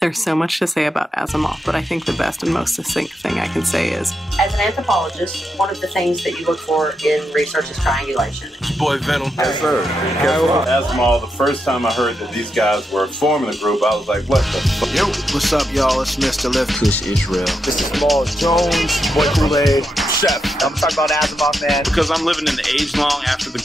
There's so much to say about Asamov, but I think the best and most succinct thing I can say is As an anthropologist, one of the things that you look for in research is triangulation. Boy Venom. Yes, sir. Asamov, the first time I heard that these guys were forming a group, I was like, what the fuck? Yo, what's up, y'all? It's Mr. Left Kush Israel. This is Miles Jones, Boy Kool-Aid, Chef. I'm talking about Asamov, man. Because I'm living in the age long after the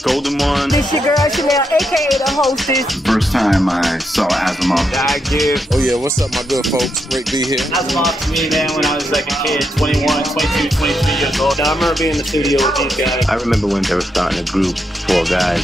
golden one. This your girl Chanel, aka the hostess. First time I saw Asamov. I give. Oh, yeah, what's up, my good folks? Rick B here. Asamov to me, man, when I was like a kid, 21, 22, 23 years old. I remember being in the studio with these guys. I remember when they were starting a group, four guys,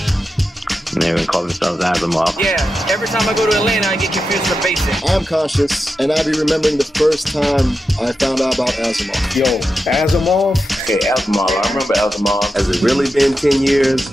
and they would call themselves Asamov. Yeah, every time I go to Atlanta, I get confused for basic. I'm conscious, and I be remembering the first time I found out about Asamov. Yo, Asamov? Okay, Asamov. I remember Asamov. Has it really been 10 years?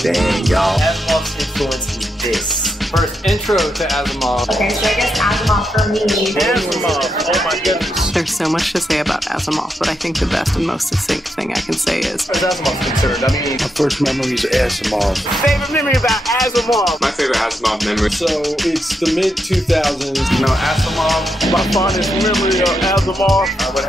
Dang, y'all. Asamov's influence is this. First intro to Asamov. Okay, so I guess Asamov for me. Asamov, oh my goodness. there's so much to say about Asamov, but I think the best and most succinct thing I can say is As Asamov's concerned, I mean, My first memories of Asamov. Favorite memory about Asamov? My favorite Asamov memory. So it's the mid 2000s. You know, Asamov, My fondest memory of Asamov. I would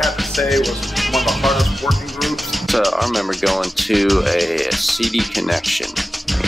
have to say, was one of the hardest working groups. So I remember going to a CD connection.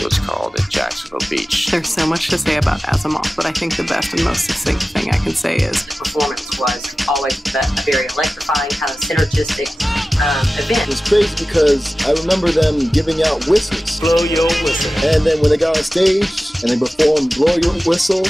It was called at Jacksonville Beach. there's so much to say about Asamov, but I think the best and most succinct thing I can say is the Performance was always a very electrifying, kind of synergistic um, event. It's crazy because I remember them giving out whistles. Blow your whistle. And then when they got on stage and they performed Blow Your Whistle,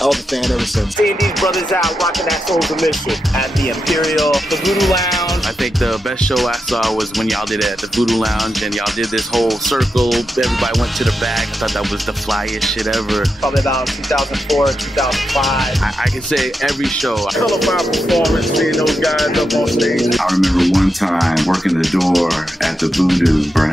I was a fan ever since. Seeing these brothers out rocking that Souls of Mission at the Imperial, the Voodoo Lounge. I think the best show I saw was when y'all did it at the Voodoo Lounge and y'all did this whole circle. Everybody went to the back. I thought that was the flyest shit ever. Probably about 2004, 2005. I, I can say every show. hell of a performance, seeing those guys up on stage. I remember one time working the door at the Voodoo for an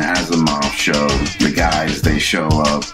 Asamov show. The guys, they show up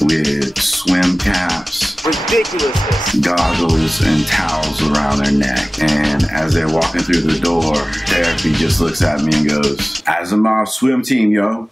with swim caps, Ridiculousness. goggles, and towels around their neck. And as they're walking through the door, Therapy just looks at me and goes, As a Asamov swim team, yo.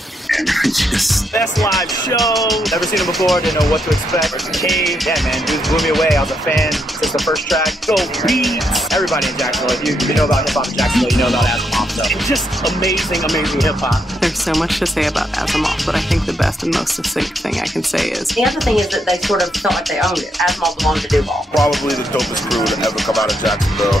And I just, Best live show. Never seen him before. Didn't know what to expect. First came. Yeah, man. Dudes blew me away. I was a fan since the first track. Go beats. Everybody in Jacksonville. If you, if you know about hip hop in Jacksonville, you know about Asamov. So it's just amazing, amazing hip hop. there's so much to say about Asamov, but I think the best and most succinct thing I can say is The other thing is that they sort of felt like they owned it. Asamov belonged to Duval. Probably the dopest crew to ever come out of Jacksonville,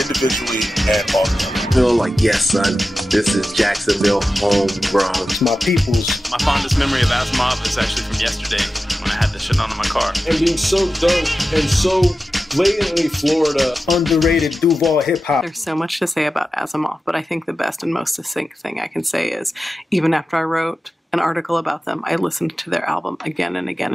individually and altogether. Feel like, yes, son, this is Jacksonville homegrown. It's my people's. My fondest memory of Asamov is actually from yesterday when I had this shit on in my car. And being so dope and so blatantly Florida. Underrated Duval hip hop. There's so much to say about Asamov, but I think the best and most succinct thing I can say is even after I wrote an article about them, I listened to their album again and again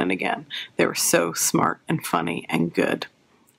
and again. They were so smart and funny and good.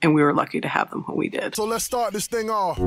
And we were lucky to have them when we did. So let's start this thing off.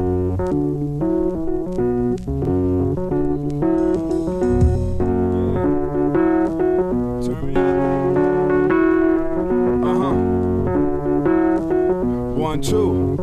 One, two.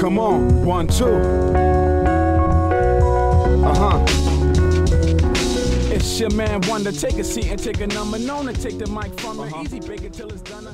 Come on, one, two. Uh-huh. It's your man Wonder. Take a seat and take a number. Known to take the mic from me. Easy, bake it till it's done.